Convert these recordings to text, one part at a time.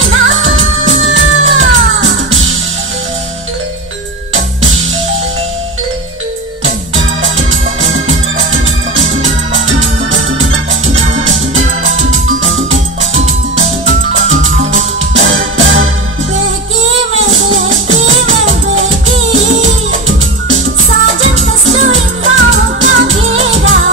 是那。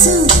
to